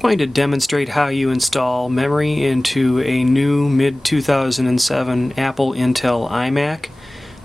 going to demonstrate how you install memory into a new mid 2007 Apple Intel iMac.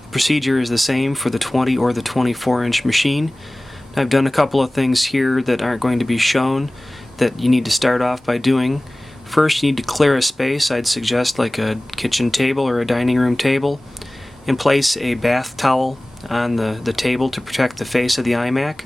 The procedure is the same for the 20 or the 24 inch machine. I've done a couple of things here that aren't going to be shown that you need to start off by doing. First, you need to clear a space. I'd suggest like a kitchen table or a dining room table and place a bath towel on the, the table to protect the face of the iMac.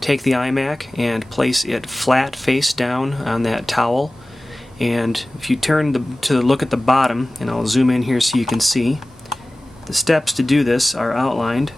Take the iMac and place it flat face down on that towel. And if you turn the, to look at the bottom, and I'll zoom in here so you can see, the steps to do this are outlined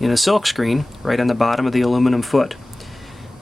in a silk screen right on the bottom of the aluminum foot.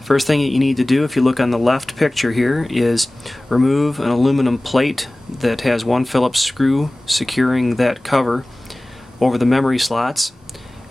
First thing that you need to do if you look on the left picture here is remove an aluminum plate that has one Phillips screw securing that cover over the memory slots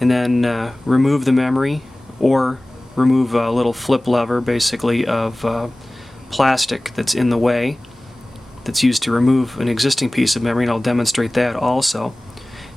and then uh, remove the memory or remove a little flip lever basically of uh, plastic that's in the way that's used to remove an existing piece of memory and I'll demonstrate that also.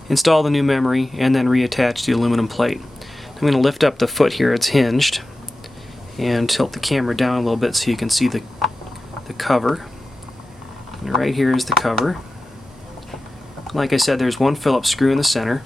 Install the new memory and then reattach the aluminum plate. I'm going to lift up the foot here, it's hinged, and tilt the camera down a little bit so you can see the, the cover. And right here is the cover. Like I said, there's one Phillips screw in the center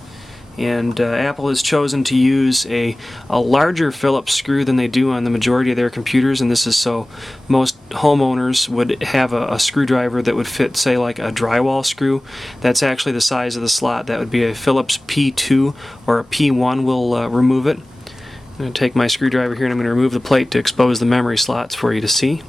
and uh, Apple has chosen to use a, a larger Phillips screw than they do on the majority of their computers and this is so most homeowners would have a, a, screwdriver that would fit say like a drywall screw. That's actually the size of the slot. That would be a Phillips P2 or a P1 will uh, remove it. I'm going to take my screwdriver here and I'm going to remove the plate to expose the memory slots for you to see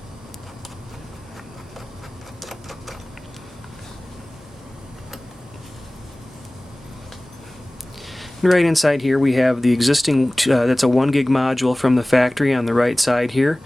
right inside here we have the existing, uh, that's a 1 gig module from the factory on the right side here.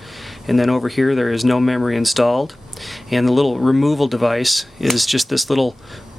And then over here there is no memory installed. And the little removal device is just this little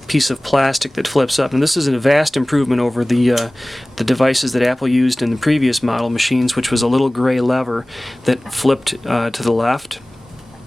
piece of plastic that flips up. And this is a vast improvement over the uh, the devices that Apple used in the previous model machines, which was a little gray lever that flipped uh, to the left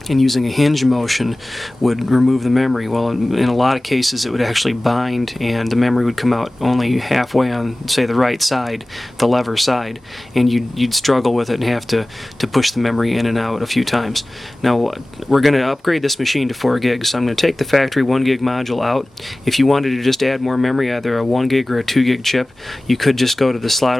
and using a hinge motion would remove the memory. Well, in, in, a lot of cases, it would actually bind, and the memory would come out only halfway on, say, the right side, the lever side, and you'd, you'd struggle with it and have to, to push the memory in and out a few times. Now, we're going to upgrade this machine to 4 gigs, so I'm going to take the factory 1 gig module out. If you wanted to just add more memory, either a 1 gig or a 2 gig chip, you could just go to the slot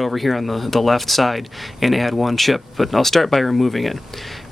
over here on the, the left side and add one chip, but I'll start by removing it.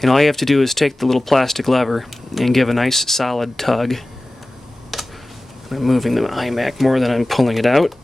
And all you have to do is take the little plastic lever and give a nice solid tug. I'm moving the iMac more than I'm pulling it out.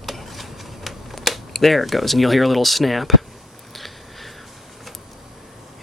There it goes, and you'll hear a little snap.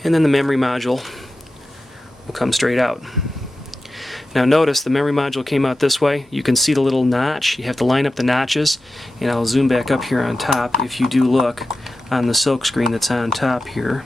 And then the memory module will come straight out. Now notice the memory module came out this way. You can see the little notch. You have to line up the notches. And I'll zoom back up here on top if you do look on the silk screen that's on top here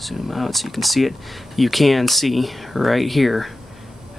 zoom out so you can see it. You can see right here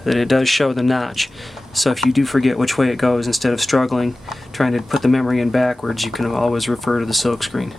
that it does show the notch. So if you do forget which way it goes instead of struggling trying to put the memory in backwards you can always refer to the silk screen.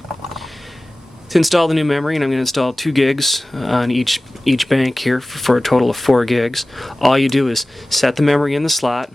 To install the new memory and I'm going to install 2 gigs uh, on each each bank here for a total of 4 gigs. All you do is set the memory in the slot.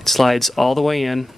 It slides all the way in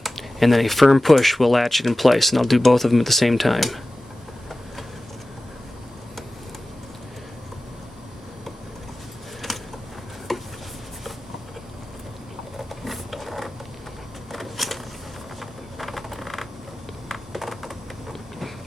and then a firm push will latch it in place and I'll do both of them at the same time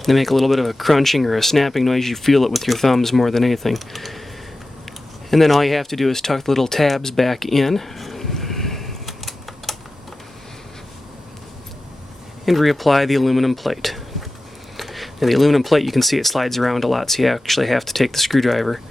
They make a little bit of a crunching or a snapping noise. You feel it with your thumbs more than anything. And then all you have to do is tuck the little tabs back in and reapply the aluminum plate. Now the aluminum plate, you can see it slides around a lot, so you actually have to take the screwdriver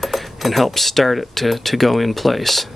and help start it to, to go in place.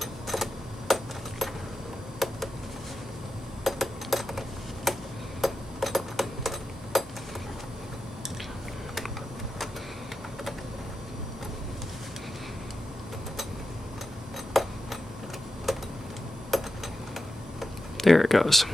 There it goes.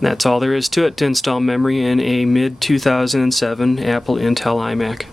that's all there is to it to install memory in a mid 2007 Apple Intel iMac.